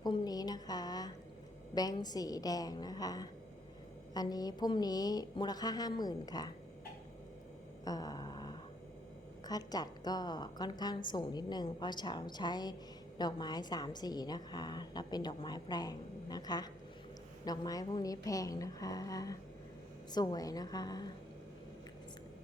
พุ่มนี้นะคะ แบงค์สีแดงนะคะ อันนี้พุ่มนี้มูลค่า50,000ค่ะเอ่อค่าจัดก็ค่อนข้างสูงนิดนึง เพราะเราใช้ดอกไม้3สีนะคะ แล้วเป็นดอกไม้แปลงนะคะ ดอกไม้พวกนี้แพงนะคะ สวยนะคะ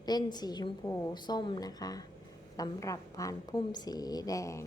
เล่นสีชมพูส้มนะคะสำหรับพานพุ่มสีแดง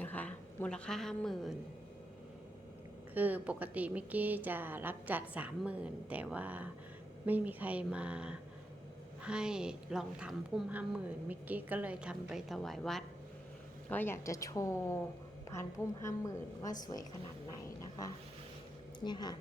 นะคะ มูลค่า50,000คือปกติมิกกี้จะรับจัด30,000แต่ว่าไม่มีใครมาให้ลองทำพุ่ม50,000มิกกี้ก็เลยทำไปถวายวัด ก็อยากจะโชว์พานพุ่ม50,000ว่าสวยขนาดไหนนะคะ เนี่ยค่ะ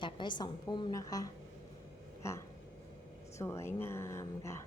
จัดไว้สองพุ่มนะคะค่ะ สวยงามค่ะ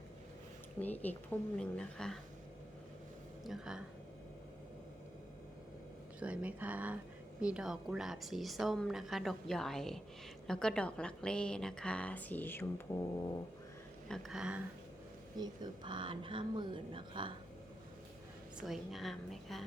นี่อีกพุ่มหนึ่งนะคะนะคะ วยไหมคะ มีดอกกุหลาบสีส้มนะคะ ดอกใหญ่ แล้วก็ดอกลักเล่นะคะ สีชมพูนะคะ นี่คือพานห้าหมื่นนะคะ สวยงามไหมคะ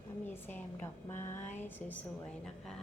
แล้วมีแซมดอกไม้สวยๆนะคะ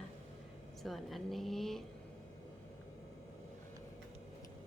ส่วนอันนี้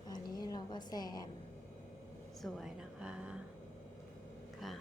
อันนี้เราก็แซมสวยนะคะ ค่ะ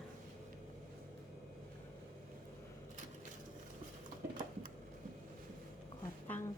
ขอ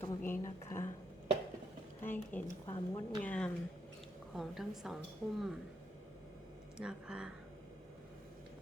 ตรงนี้นะคะ ให้เห็นความงดงามของทั้งสองพุ่มนะคะ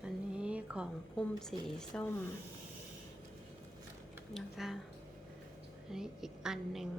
อันนี้ของพุ่มสีส้มนะคะ อันนี้อีกอันหนึ่ง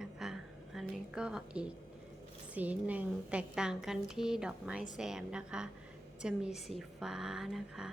นะคะ อันนี้ก็อีกสีหนึ่งแตกต่างกันที่ดอกไม้แซมนะคะ จะมีสีฟ้านะคะ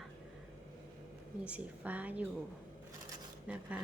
มีสีฟ้าอยู่นะคะ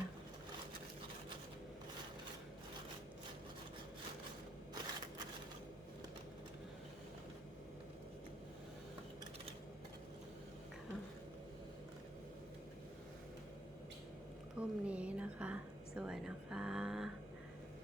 พุ่มนี้นะคะ สวยนะคะ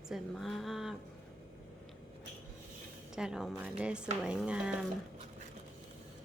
สวยมากจะออกมาได้สวยงาม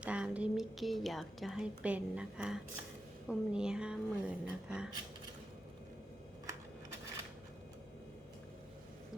ตามที่มิกกี้อยากจะให้เป็นนะคะพุ่มนี้ห้าหมื่นนะคะ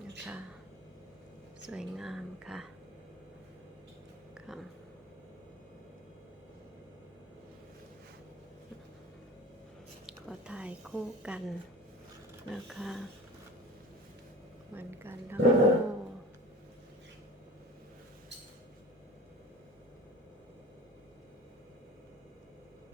นะคะ สวยงามค่ะค่ะ ขอถ่ายคู่กันนะคะ เหมือนกันทั้งคู่